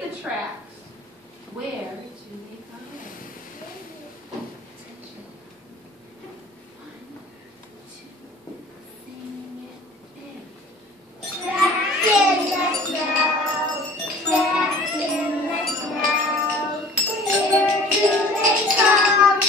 the tracks? Where do they go? Attention.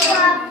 One,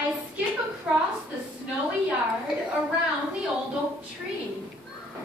I skip across the snowy yard, around the old oak tree.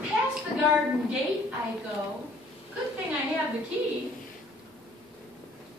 Past the garden gate I go. Good thing I have the key.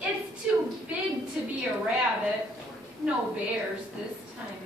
It's too big to be a rabbit. No bears this time